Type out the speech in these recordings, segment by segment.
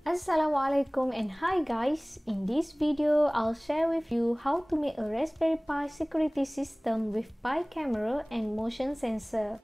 Assalamualaikum and hi guys. In this video, I'll share with you how to make a Raspberry Pi security system with Pi camera and motion sensor.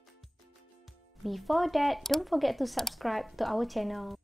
Before that, don't forget to subscribe to our channel.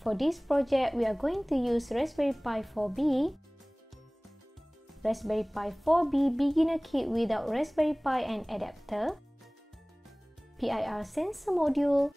For this project, we are going to use Raspberry Pi 4B, Raspberry Pi 4B beginner kit without Raspberry Pi and adapter, PIR sensor module,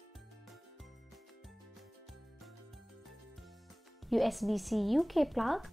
USB-C UK plug,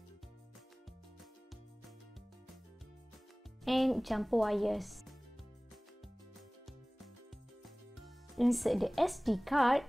and jumper wires. Insert the SD card.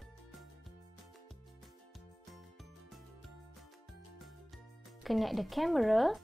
Connect the camera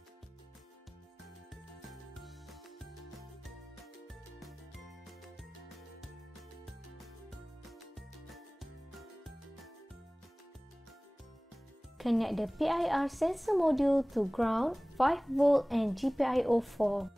connect the PIR sensor module to ground 5V and GPIO 4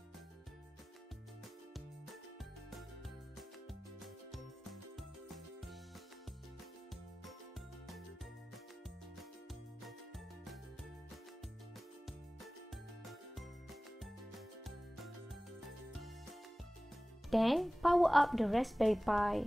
Then, power up the Raspberry Pi.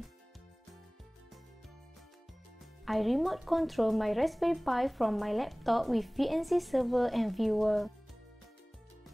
I remote control my Raspberry Pi from my laptop with VNC server and viewer.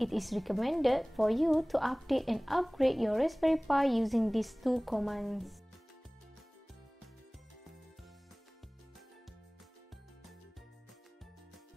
It is recommended for you to update and upgrade your Raspberry Pi using these two commands.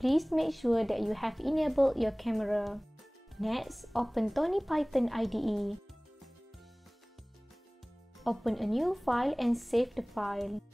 Please make sure that you have enabled your camera. Next, open Tony Python IDE. Open a new file and save the file.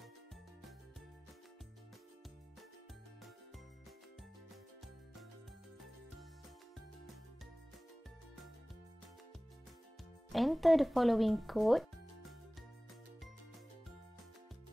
Enter the following code.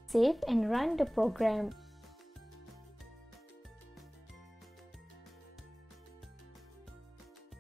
Save and run the program.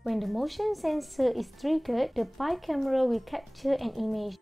When the motion sensor is triggered, the Pi camera will capture an image.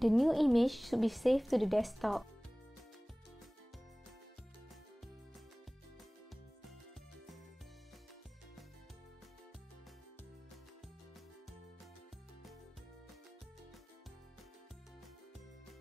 The new image should be saved to the desktop.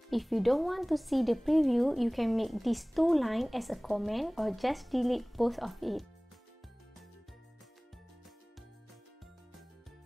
If you don't want to see the preview, you can make these two lines as a comment or just delete both of it.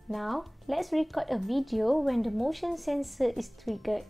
Now, let's record a video when the motion sensor is triggered.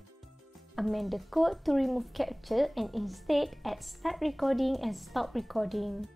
Amend the code to remove capture and instead add start recording and stop recording.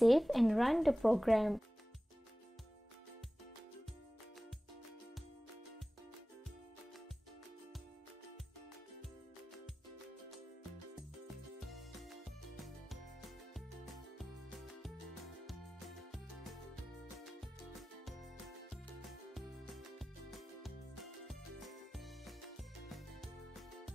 Save and run the program.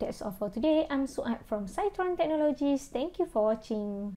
That's all for today. I'm Suat from Cytron Technologies. Thank you for watching.